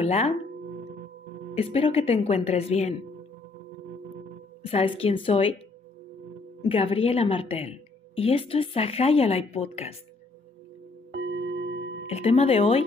Hola, espero que te encuentres bien. ¿Sabes quién soy? Gabriela Martel y esto es Live Podcast. El tema de hoy,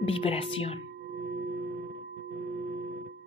vibración.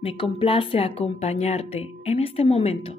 Me complace acompañarte en este momento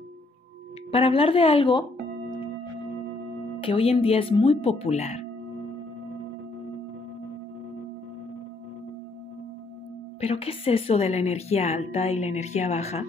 para hablar de algo que hoy en día es muy popular Pero ¿qué es eso de la energía alta y la energía baja?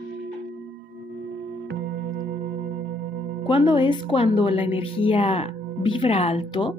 ¿Cuándo es cuando la energía vibra alto?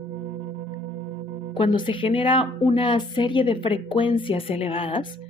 Cuando se genera una serie de frecuencias elevadas.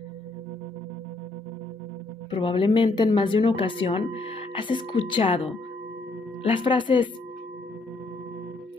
Probablemente en más de una ocasión has escuchado las frases,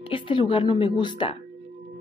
este lugar no me gusta,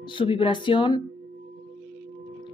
su vibración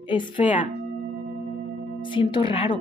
es fea, siento raro,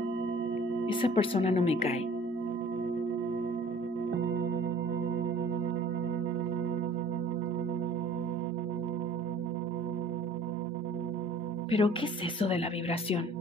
esa persona no me cae. Pero ¿qué es eso de la vibración?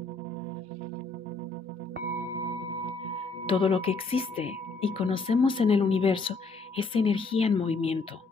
Todo lo que existe y conocemos en el universo es energía en movimiento.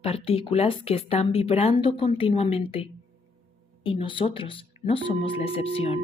Partículas que están vibrando continuamente y nosotros no somos la excepción.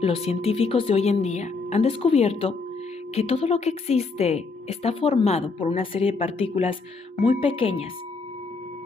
Los científicos de hoy en día han descubierto que todo lo que existe está formado por una serie de partículas muy pequeñas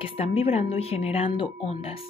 que están vibrando y generando ondas.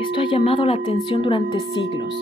Esto ha llamado la atención durante siglos.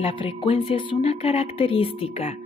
La frecuencia es una característica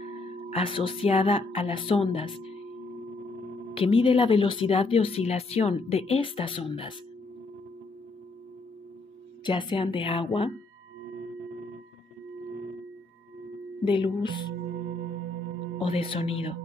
asociada a las ondas que mide la velocidad de oscilación de estas ondas, ya sean de agua, de luz o de sonido.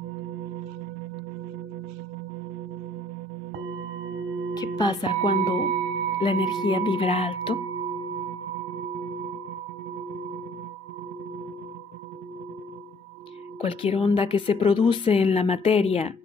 ¿Qué pasa cuando la energía vibra alto? Cualquier onda que se produce en la materia,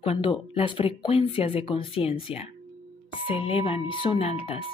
cuando las frecuencias de conciencia se elevan y son altas,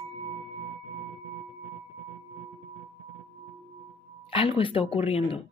algo está ocurriendo.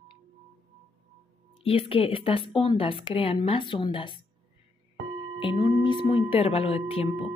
Y es que estas ondas crean más ondas en un mismo intervalo de tiempo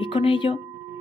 y con ello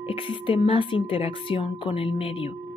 existe más interacción con el medio.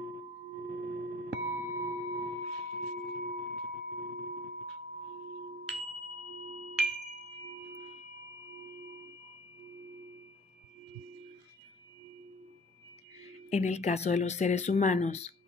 En el caso de los seres humanos,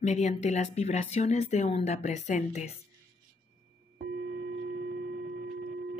mediante las vibraciones de onda presentes.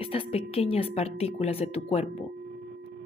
Estas pequeñas partículas de tu cuerpo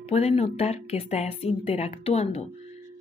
pueden notar que estás interactuando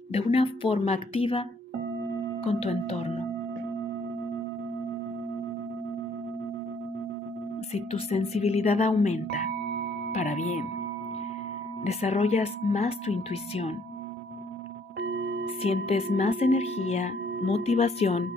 de una forma activa con tu entorno. Si tu sensibilidad aumenta para bien, desarrollas más tu intuición sientes más energía, motivación,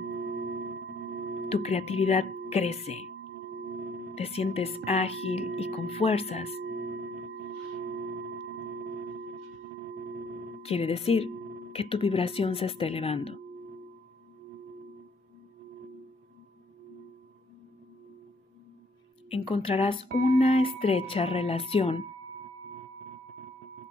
tu creatividad crece, te sientes ágil y con fuerzas. Quiere decir que tu vibración se está elevando. Encontrarás una estrecha relación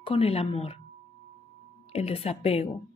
con el amor, el desapego,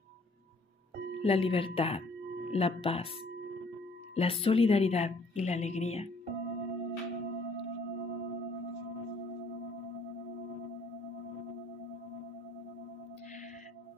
la libertad, la paz, la solidaridad y la alegría.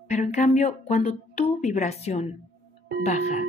Pero en cambio, cuando tu vibración baja,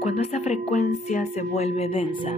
cuando esa frecuencia se vuelve densa,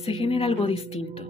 se genera algo distinto.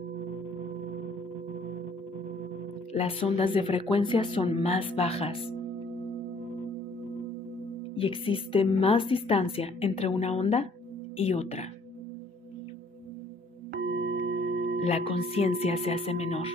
Las ondas de frecuencia son más bajas y existe más distancia entre una onda y otra. la conciencia se hace menor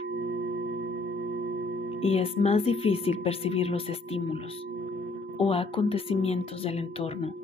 y es más difícil percibir los estímulos o acontecimientos del entorno.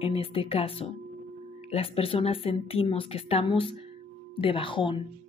En este caso, las personas sentimos que estamos de bajón,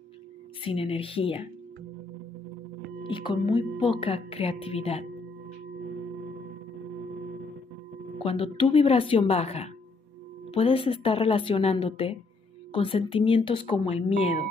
sin energía y con muy poca creatividad. Cuando tu vibración baja, puedes estar relacionándote con sentimientos como el miedo,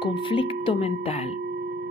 conflicto mental,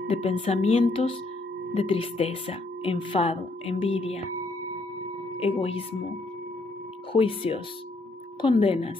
de pensamientos de tristeza, enfado, envidia, egoísmo, juicios, condenas.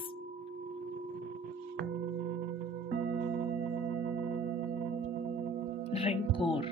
Rencor.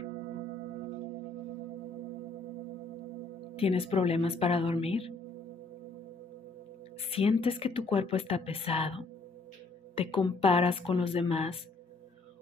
¿Tienes problemas para dormir? ¿Sientes que tu cuerpo está pesado? ¿Te comparas con los demás?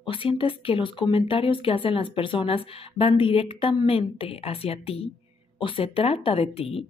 ¿O sientes que los comentarios que hacen las personas van directamente hacia ti? ¿O se trata de ti?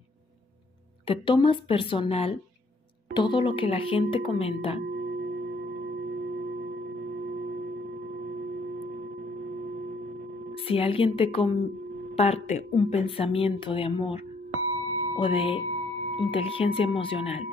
¿Te tomas personal todo lo que la gente comenta? Si alguien te comparte un pensamiento de amor o de inteligencia emocional,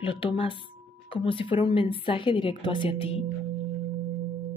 lo tomas como si fuera un mensaje directo hacia ti.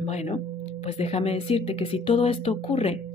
Bueno, pues déjame decirte que si todo esto ocurre,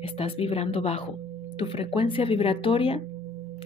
estás vibrando bajo, tu frecuencia vibratoria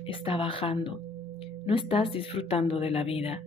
está bajando, no estás disfrutando de la vida.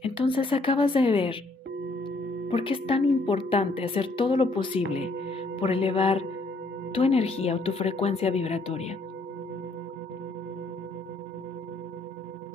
Entonces acabas de ver por qué es tan importante hacer todo lo posible por elevar tu energía o tu frecuencia vibratoria.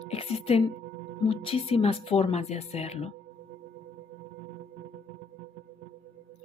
Existen muchísimas formas de hacerlo.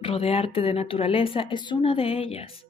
Rodearte de naturaleza es una de ellas.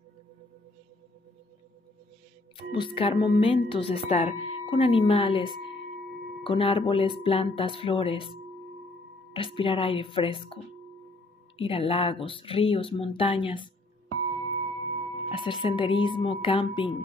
Buscar momentos de estar con animales, con árboles, plantas, flores. Respirar aire fresco. Ir a lagos, ríos, montañas. Hacer senderismo, camping,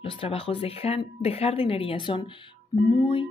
los trabajos de, jardinería son muy,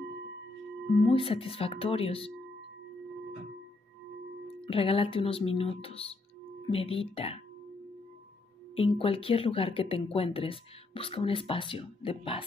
muy satisfactorios. Regálate unos minutos, medita. En cualquier lugar que te encuentres, busca un espacio de paz.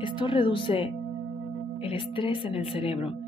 Esto reduce el estrés en el cerebro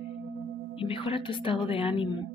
y mejora tu estado de ánimo.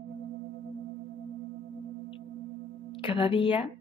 Cada día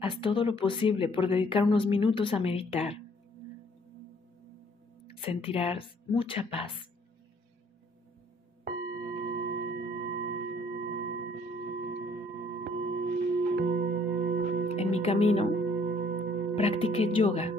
haz todo lo posible por dedicar unos minutos a meditar. Sentirás mucha paz. Camino practiqué yoga.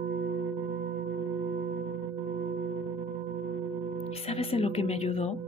¿Y sabes en lo que me ayudó?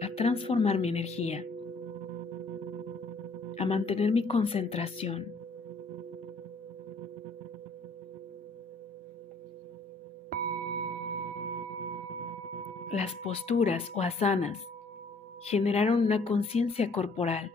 A transformar mi energía a mantener mi concentración. Las posturas o asanas generaron una conciencia corporal.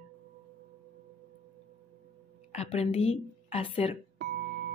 Aprendí a hacer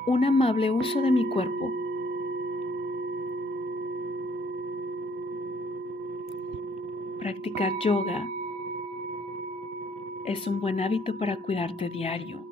un amable uso de mi cuerpo. Practicar yoga es un buen hábito para cuidarte diario.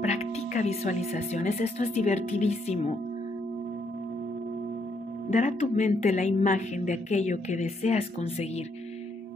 Practica visualizaciones, esto es divertidísimo. Dar a tu mente la imagen de aquello que deseas conseguir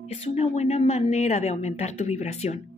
es una buena manera de aumentar tu vibración.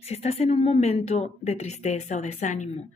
Si estás en un momento de tristeza o desánimo,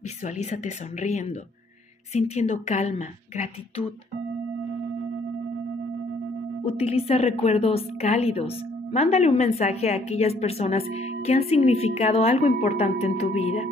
visualízate sonriendo, sintiendo calma, gratitud utiliza recuerdos cálidos. Mándale un mensaje a aquellas personas que han significado algo importante en tu vida.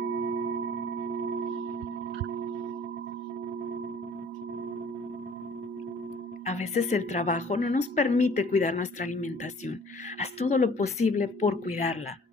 El trabajo no nos permite cuidar nuestra alimentación. Haz todo lo posible por cuidarla.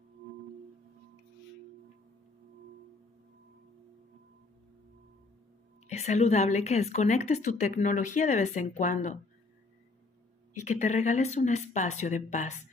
Es saludable que desconectes tu tecnología de vez en cuando y que te regales un espacio de paz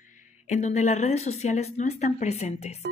en donde las redes sociales no están presentes.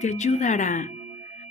Te ayudará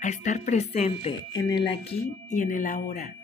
a estar presente en el aquí y en el ahora.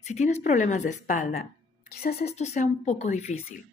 Si tienes problemas de espalda, quizás esto sea un poco difícil,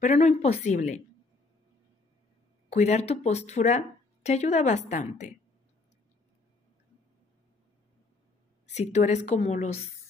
pero no imposible. Cuidar tu postura te ayuda bastante. Si tú eres como los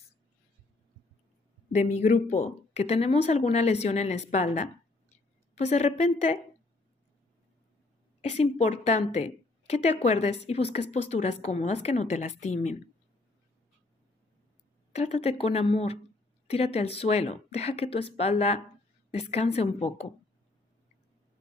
de mi grupo que tenemos alguna lesión en la espalda, pues de repente es importante que te acuerdes y busques posturas cómodas que no te lastimen. Trátate con amor, tírate al suelo, deja que tu espalda descanse un poco.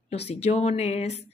Los sillones,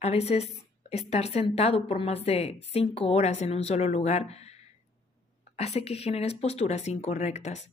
a veces estar sentado por más de cinco horas en un solo lugar hace que generes posturas incorrectas.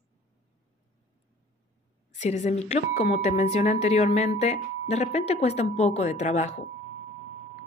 Si eres de mi club, como te mencioné anteriormente, de repente cuesta un poco de trabajo,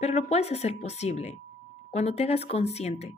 pero lo puedes hacer posible cuando te hagas consciente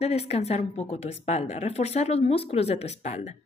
de descansar un poco tu espalda, reforzar los músculos de tu espalda.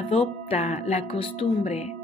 Adopta la costumbre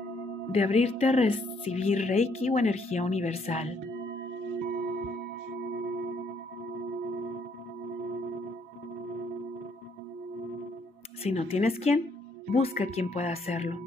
de abrirte a recibir Reiki o energía universal. Si no tienes quien, busca quien pueda hacerlo.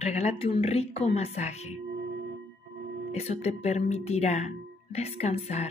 Regálate un rico masaje. Eso te permitirá descansar.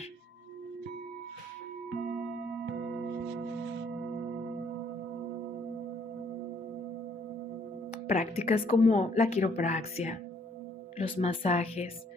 Prácticas como la quiropraxia, los masajes,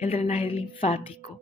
el drenaje linfático,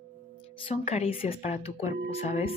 son caricias para tu cuerpo, ¿sabes?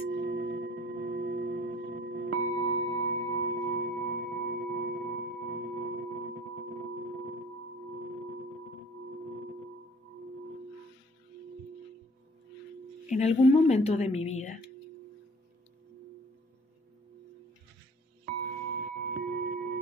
en algún momento de mi vida.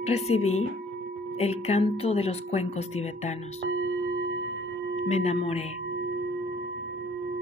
Recibí el canto de los cuencos tibetanos. Me enamoré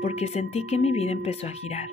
porque sentí que mi vida empezó a girar.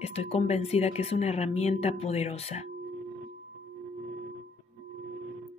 Estoy convencida que es una herramienta poderosa.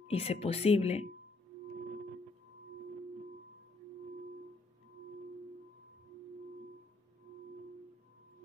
Hice posible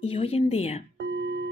y hoy en día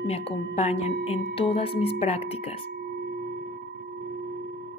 me acompañan en todas mis prácticas.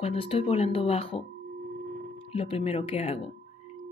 Cuando estoy volando bajo, lo primero que hago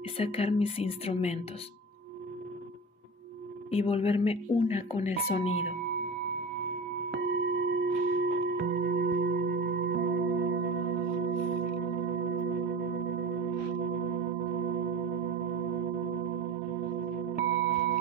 es sacar mis instrumentos y volverme una con el sonido.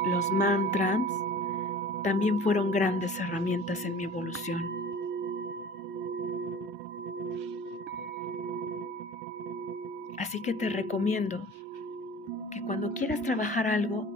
Los mantras también fueron grandes herramientas en mi evolución. Así que te recomiendo que cuando quieras trabajar algo,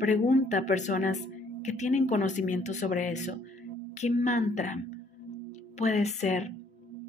pregunta a personas que tienen conocimiento sobre eso, ¿qué mantra puede ser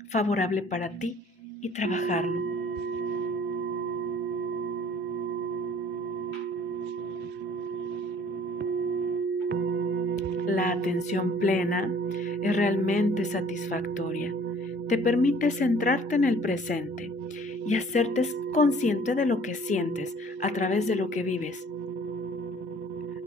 favorable para ti y trabajarlo? la atención plena es realmente satisfactoria. Te permite centrarte en el presente y hacerte consciente de lo que sientes a través de lo que vives.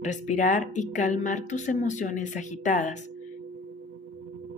Respirar y calmar tus emociones agitadas.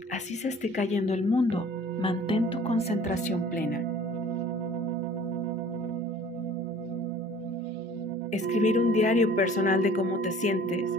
Así se esté cayendo el mundo, mantén tu concentración plena. Escribir un diario personal de cómo te sientes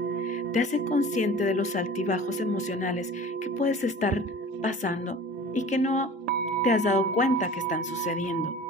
te hace consciente de los altibajos emocionales que puedes estar pasando y que no te has dado cuenta que están sucediendo.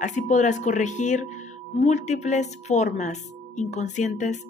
Así podrás corregir múltiples formas inconscientes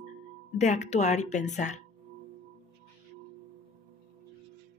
de actuar y pensar.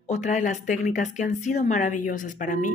Otra de las técnicas que han sido maravillosas para mí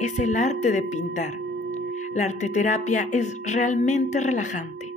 es el arte de pintar. La arteterapia es realmente relajante.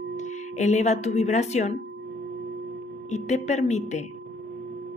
Eleva tu vibración y te permite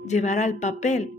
llevar al papel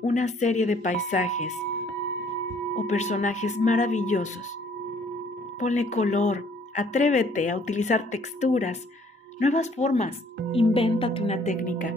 una serie de paisajes o personajes maravillosos. Ponle color, atrévete a utilizar texturas, nuevas formas, invéntate una técnica.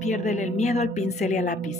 Piérdele el miedo al pincel y al lápiz.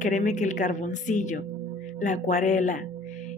Créeme que el carboncillo, la acuarela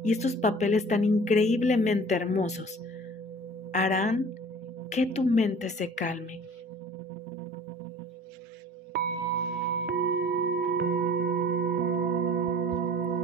y estos papeles tan increíblemente hermosos harán que tu mente se calme.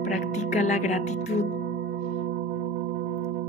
Practica la gratitud.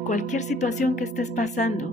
Cualquier situación que estés pasando,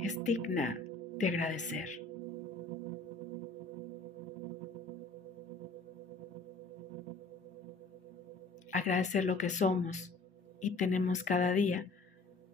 es digna de agradecer. Agradecer lo que somos y tenemos cada día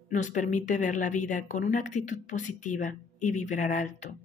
nos permite ver la vida con una actitud positiva y vibrar alto.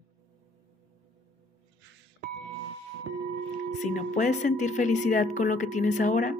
Si no puedes sentir felicidad con lo que tienes ahora,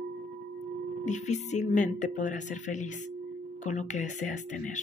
difícilmente podrás ser feliz con lo que deseas tener.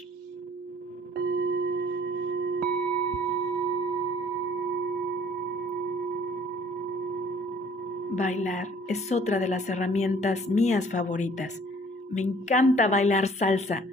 Bailar es otra de las herramientas mías favoritas. Me encanta bailar salsa.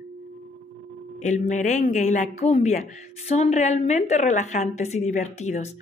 El merengue y la cumbia son realmente relajantes y divertidos.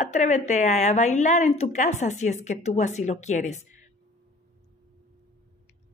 Atrévete a bailar en tu casa si es que tú así lo quieres.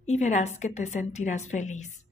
Y verás que te sentirás feliz.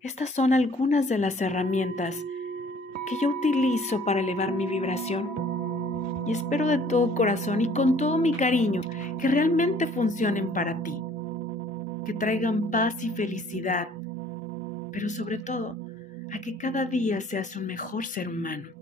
Estas son algunas de las herramientas que yo utilizo para elevar mi vibración y espero de todo corazón y con todo mi cariño que realmente funcionen para ti, que traigan paz y felicidad, pero sobre todo a que cada día seas un mejor ser humano.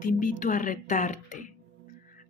Te invito a retarte,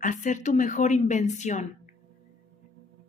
a hacer tu mejor invención,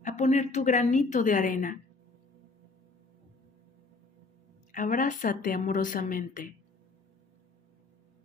a poner tu granito de arena. Abrázate amorosamente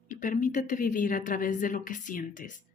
y permítete vivir a través de lo que sientes.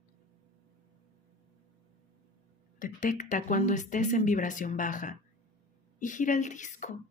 Detecta cuando estés en vibración baja y gira el disco.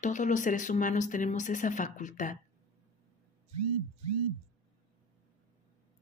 Todos los seres humanos tenemos esa facultad.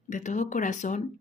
De todo corazón,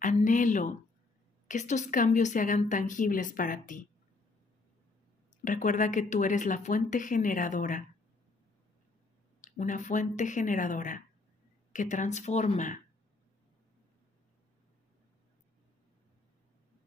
anhelo que estos cambios se hagan tangibles para ti. Recuerda que tú eres la fuente generadora una fuente generadora que transforma.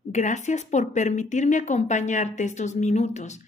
Gracias por permitirme acompañarte estos minutos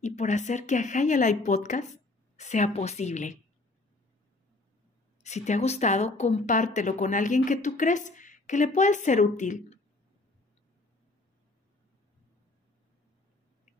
y por hacer que Live Podcast sea posible. Si te ha gustado, compártelo con alguien que tú crees que le puede ser útil.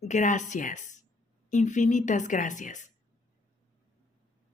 Gracias, infinitas gracias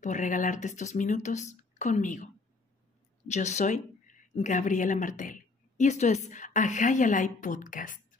por regalarte estos minutos conmigo. Yo soy Gabriela Martel y esto es Live Podcast.